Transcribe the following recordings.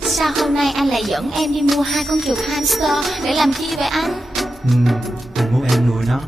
Sao hôm nay anh lại dẫn em đi mua hai con chuột hamster Để làm chi vậy anh? Ừ, anh muốn em nuôi nó.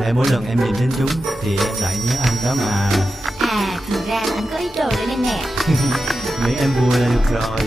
Để mỗi lần em nhìn đến chúng Thì em lại nhớ anh đó mà. À thì ra anh có ý đồ để đây nè. Nghĩ em vui là được rồi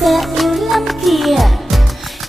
Hamster yêu lắm kìa.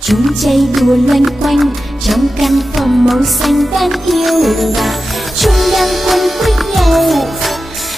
Chúng chạy đùa loanh quanh, Trong căn phòng màu xanh đang yêu Và chúng đang quấn quýt nhau.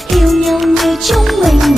Yêu nhau như chúng mình,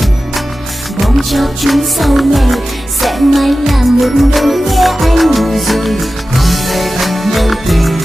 Mong cho chúng sau này Sẽ mãi là một đôi nhé anh rồi. Hôm nay anh nhớ tình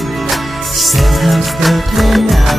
Sẽ Xem hamster thế nào.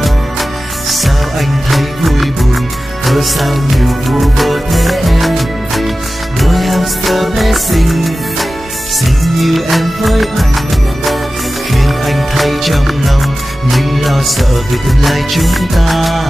Sao anh thấy vui buồn Cớ sao nhiều vui vơ thế em Vì đôi hamster bé xinh Xinh như em với anh Khiến anh thấy trong lòng Nhưng lo sợ vì tương lai chúng ta.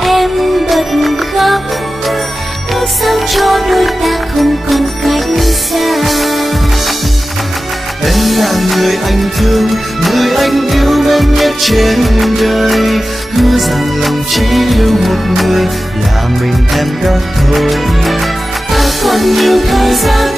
Em bật khóc Ước sao cho đôi ta không còn cách xa. Em là người anh thương Người anh yêu mến nhất trên đời. Hứa rằng lòng chỉ yêu một người Là mình em đó thôi. Ta còn nhiều thời gian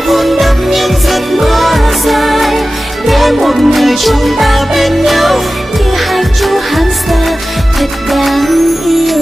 Vun đắp những giấc mơ dài. Để một ngày chúng ta bên nhau Như hai chú hamster thật đáng yêu.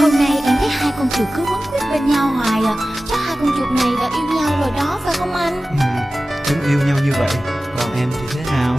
Hôm nay em thấy hai con chuột cứ quấn quýt bên nhau hoài à. Chắc hai con chuột này đã yêu nhau rồi đó phải không anh? ừ, Chúng yêu nhau như vậy Còn em thì thế nào?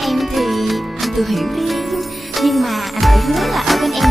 Em thì anh tự hiểu đi. Nhưng mà anh phải hứa là ở bên em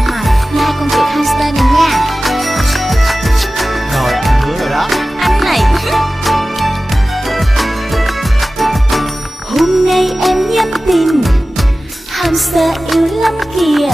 Hamster yêu lắm kìa.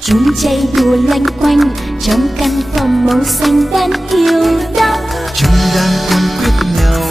Chúng chạy đùa loanh quanh Trong căn phòng màu xanh đáng yêu đó Chúng đang quấn quýt nhau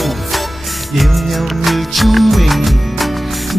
Yêu nhau như chúng mình.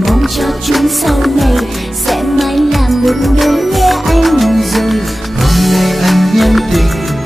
Mong cho chúng sau này Sẽ mãi là một đôi nhé anh rồi. Hôm nay anh nhắn tin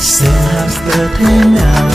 Xem hamster thế nào?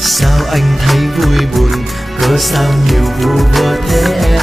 Sao anh thấy vui buồn? Cớ sao nhiều vu vơ thế em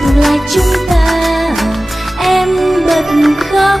tương lai chúng ta. Em bật khóc.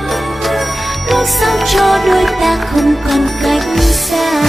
Ước sao cho đôi ta không còn cách xa.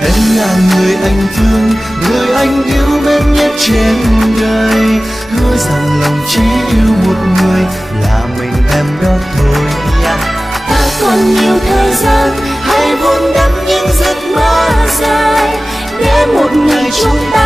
Em là người anh thương Người anh yêu mến nhất trên đời. Hứa rằng lòng chỉ yêu một người Là mình em đó thôi yeah. Ta còn nhiều thời gian Hãy vun đắp những giấc mơ dài. Để một ngày chúng ta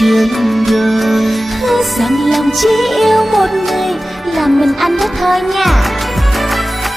trên đời. Hứa rằng lòng chỉ yêu một người Là mình anh đó thôi nha.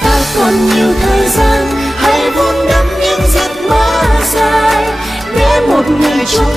Ta còn nhiều thời gian Hãy vun đắp những giấc mơ dài. Để một ngày bên